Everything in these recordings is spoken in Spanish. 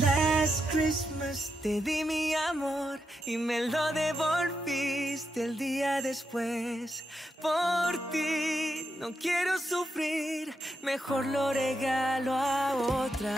Last Christmas te di mi amor y me lo devolviste el día después. Por ti no quiero sufrir, mejor lo regalo a otra.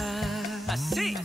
Así.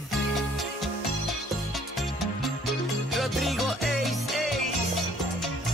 Rodrigo Ace Ace.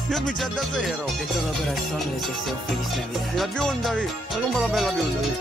Io mi c'è da zero. De todo corazón les deseo feliz Navidad. La bionda, vi. Ma compra la bella bionda, vi.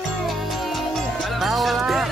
Paola,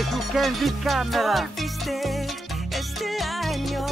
sei su Candy Camera. Volviste este año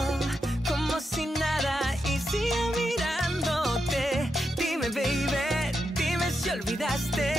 como si nada y sigo mirándote. Dime, baby, dime si olvidaste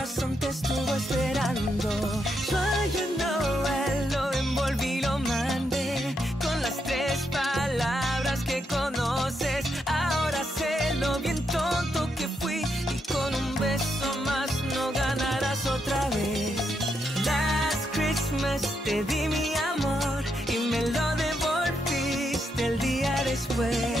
di mi amor y me lo devolviste el día después.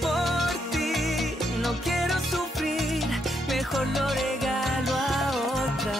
Por ti no quiero sufrir, mejor lo regalo a otra.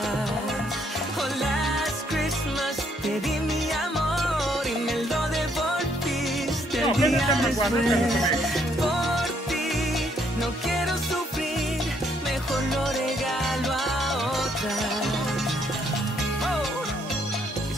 Oh, last Christmas te di mi amor y me lo devolviste el día después.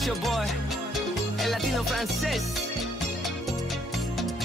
El latino francés,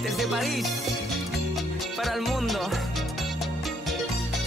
desde París para el mundo.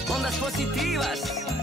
Ondas positivas.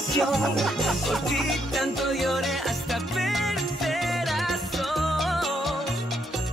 Pasión. Por ti tanto lloré hasta perder razón.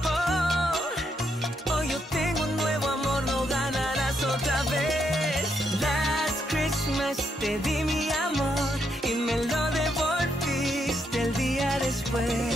Oh, Hoy yo tengo un nuevo amor, no ganarás otra vez. Last Christmas te di mi amor y me lo devolviste el día después.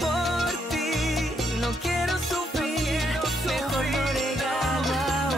Por ti no quiero sufrir, mejor regalo a.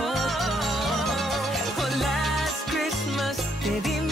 Oh, last Christmas te di mi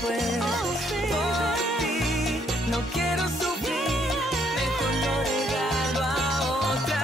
después. Por ti no quiero sufrir, mejor lo regalo a otra.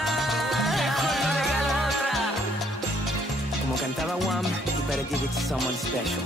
Mejor lo regalo a otra. Como cantaba Wham, you better give it to someone special.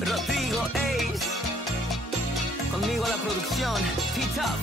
Rodrigo Ace. Conmigo la producción, T-Top.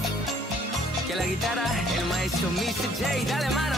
Que a la guitarra, el maestro Mr. J. Dale mano.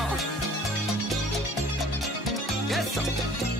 Eso.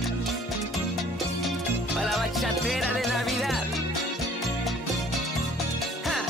Para la bachatera de Navidad. Ja.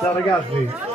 Ciao ragazzi.